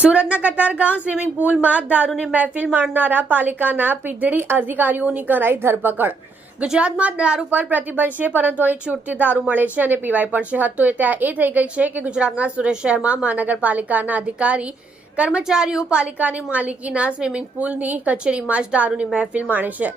સુરતના કતારગાંવ સ્વિમિંગ પુલમાં દારૂની મહેફિલ માણનારા પાલિકાના પીધડી અધિકારીઓની કરાઈ ધરપકડ. ગુજરાતમાં દારૂ પર પ્રતિબંધ છે, પરંતુ અહીં છૂટથી દારૂ મળે છે અને પીવાય પણ છે. હતો એ ત્યાં એ થઈ ગઈ છે કે ગુજરાતના સુરત શહેરમાં મહાનગરપાલિકાના અધિકારી, કર્મચારીઓ પાલિકાની માલિકીના સ્વિમિંગ પુલની કચેરીમાં જ દારૂની મહેફિલ માણે છે.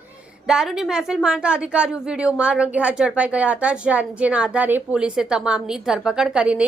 દારૂની મહેફિલ માણતા અધિકારીઓ વિડીયોમાં રંગે હાથ ઝડપાઈ ગયા હતા જેના આધારે પોલીસે તમામની ધરપકડ કરીને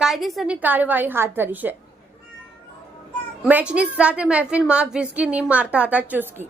કાયદેસરની કાર્યવાહી હાથ ધરી છે. મેચની સાથે મહેફિલમાં વિસ્કીની મારતા હતા ચુસ્કી.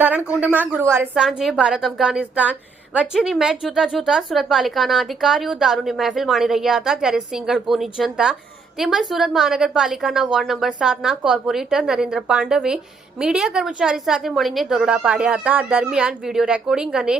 તરણકુંડમાં ગુરુવારે સાંજે ભારત અફઘાનિસ્તાન વચ્ચેની મેચ જોતા જોતા સુરત પાલિકાના અધિકારીઓ દારૂની મહેફિલ માણી રહ્યા હતા ત્યારે સિંગણપુરની જનતા તેમજ સુરત મહાનગરપાલિકાના વોર્ડ નંબર સાતના કોર્પોરેટર નરેન્દ્ર પાંડવે મીડિયા કર્મચારી સાથે મળીને દરોડા પાડ્યા હતા. દરમિયાન વીડિયો રેકોર્ડિંગ અને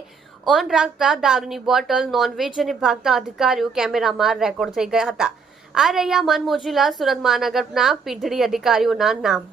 ઓન રાખતા દારૂની બોટલ, નોનવેજ અને ભાગતા અધિકારીઓ કેમેરામાં રેકોર્ડ થઈ ગયા હતા. આ રહ્યા મનમોજીલા સુરત મહાનગરના પીઢડી અધિકારીઓના નામ.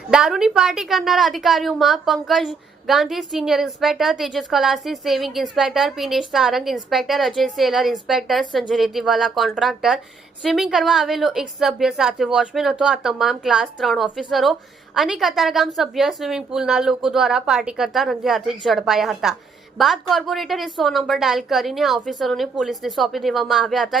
દારૂની પાર્ટી કરનારા અધિકારીઓમાં Pankaj Gandhi senior inspector, Tejas Khalasi saving inspector, Pinesh Sarang inspector, Ajay sailor inspector, Sanjay Retiwala contractor. Swimming કરવા આવેલો એક સભ્ય સાથે વોચમેન હતો. આ તમામ ક્લાસ ત્રણ ઓફિસરો અને કતારગામ સભ્ય સ્વિમિંગ પુલના લોકો દ્વારા પાર્ટી કરતા રંગે હાથે ઝડપાયા હતા. બાદ કોર્પોરેટરે સો નંબર ડાયલ કરીને આ ઓફિસરોને પોલીસને સોંપી દેવામાં આવ્યા હતા,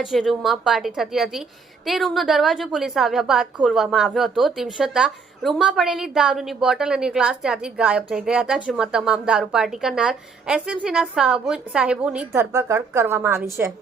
જે રૂમમાં પાર્ટી થતી હતી. તે રૂમનો દરવાજો પોલીસ આવ્યા બાદ ખોલવામાં આવ્યો હતો. તેમ છતાં, રૂમમાં પડેલી દારૂની બોટલ અને ગ્લાસ ત્યાંથી ગાયબ થઈ ગયા હતા, જેમાં તમામ દારૂ પાર્ટી કરનાર એસએમસીના સાહેબો- સાહેબોની ધરપકડ કરવામાં આવી છે.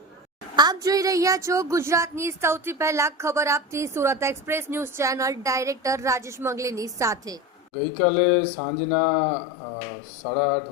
આપ જોઈ રહ્યા છો ગુજરાતની સૌથી પહેલા ખબર આપતી Surat express news channel director Rajesh મંગલીની સાથે. ગઈકાલે સાંજના સાડા આઠ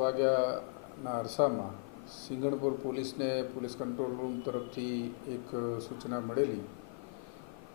વાગ્યાના અરસામાં. સિંગણપુર પોલીસને પોલીસ કંટ્રોલ રૂમ તરફથી એક સૂચના મળેલી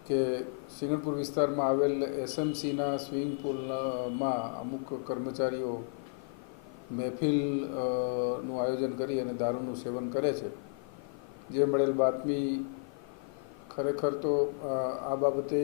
કે સિંગણપુર વિસ્તારમાં આવેલ એસએમસીના સ્વિમિંગ પુલમાં અમુક કર્મચારીઓ મહેફિલનું આયોજન કરી અને દારૂનું સેવન કરે છે. જે મળેલ બાતમી ખરેખર તો આ બાબતે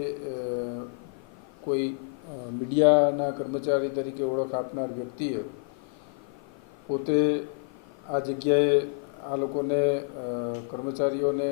કોઈ મીડિયાના કર્મચારી તરીકે ઓળખ આપનાર વ્યક્તિએ પોતે આ જગ્યાએ આ લોકોને કર્મચારીઓને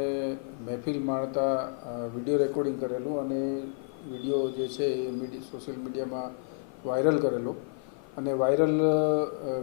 મહેફિલ માણતા વીડિયો રેકોર્ડિંગ કરેલું અને વીડિયો જે છે એ સોશિયલ મીડિયામાં વાયરલ કરેલો. અને વાયરલ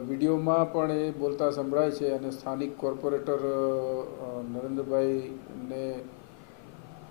વિડીયોમાં પણ એ બોલતા સંભળાય છે અને સ્થાનિક કોર્પોરેટર નરેન્દ્રભાઈને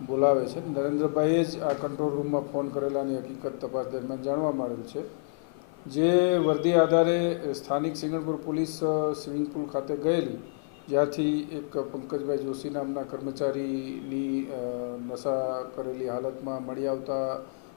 બોલાવે છે. નરેન્દ્રભાઈએ જ આ કંટ્રોલ રૂમમાં ફોન કરેલાની હકીકત તપાસ દરમિયાન જાણવા મળેલ છે. જે વર્દી આધારે સ્થાનિક સિંગણપુર પોલીસ સ્વિમિંગ પુલ ખાતે ગયેલી, જ્યાંથી એક પંકજભાઈ જોશી નામના કર્મચારીની નશા કરેલી હાલતમાં મળી આવતા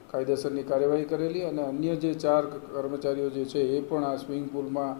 કાયદેસરની કાર્યવાહી કરેલી અને અન્ય જે ચાર કર્મચારીઓ જે છે એ પણ આ સ્વિમિંગ પુલમાં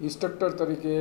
ઇન્સ્ટ્રક્ટર તરીકે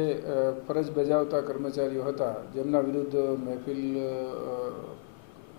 ફરજ બજાવતા કર્મચારીઓ હતા, જેમના વિરુદ્ધ મહેફિલ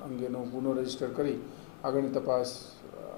અંગેનો ગુનો રજિસ્ટર કરી આગળની તપાસ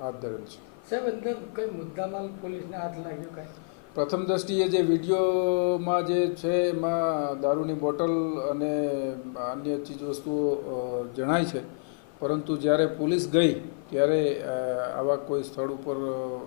હાથ ધરેલ છે. સાહેબ, અંદર કઈ મુદ્દામાલ પોલીસને હાથ લાગ્યો કાંઈ? પ્રથમ દ્રષ્ટિએ જે વિડીયોમાં જે છે, એમાં દારૂની બોટલ અને અન્ય ચીજવસ્તુઓ વસ્તુઓ જણાય છે. પરંતુ જ્યારે પોલીસ ગઈ, ત્યારે આવા કોઈ સ્થળ ઉપર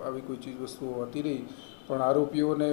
આવી કોઈ ચીજવસ્તુઓ હતી નહીં પણ આરોપીઓને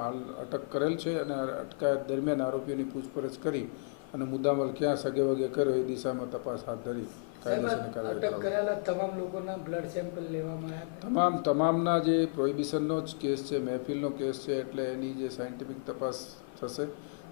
હાલ અટક કરેલ છે અને અટકાયત દરમિયાન આરોપીઓની પૂછપરછ કરી અને મુદ્દામાલ ક્યાં સગે વગે કર્યો એ દિશામાં તપાસ હાથ ધરી. અટક કરેલા તમામ લોકોના બ્લડ સેમ્પલ લેવામાં આવ્યા તમામ તમામના જે પ્રોહિબિશનનો જ કેસ છે મહેફિલનો કેસ છે એટલે એની જે સાયન્ટિફિક તપાસ થશે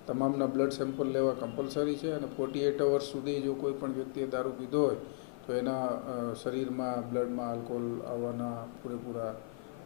તમામના બ્લડ સેમ્પલ લેવા કમ્પલસરી છે અને ફોર્ટી એટ અવર્સ સુધી જો કોઈ પણ વ્યક્તિએ દારૂ પીધો હોય તો એના શરીરમાં બ્લડમાં આલ્કોહોલ આવવાના પૂરેપૂરા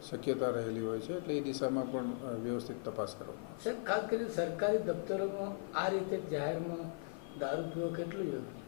શક્યતા રહેલી હોય છે એટલે એ દિશામાં પણ વ્યવસ્થિત તપાસ કરવામાં. સાહેબ ખાસ કરીને સરકારી દફતરોમાં આ રીતે જાહેરમાં દારૂ પીવો કેટલું યોગ્ય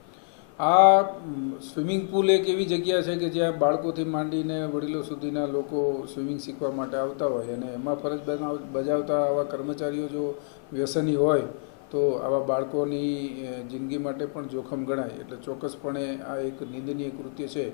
આ સ્વિમિંગ પુલ એક એવી જગ્યા છે કે જ્યાં બાળકોથી માંડીને વડીલો સુધીના લોકો સ્વિમિંગ શીખવા માટે આવતા હોય અને એમાં ફરજ બજાવતા આવા કર્મચારીઓ જો વ્યસની હોય, તો આવા બાળકોની જિંદગી માટે પણ જોખમ ગણાય. એટલે ચોક્કસપણે આ એક નિંદનીય કૃત્ય છે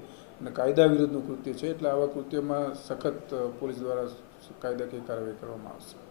અને કાયદા વિરુદ્ધનું કૃત્ય છે. એટલે આવા કૃત્યમાં સખત પોલીસ દ્વારા કાયદાકીય કાર્યવાહી કરવામાં આવશે.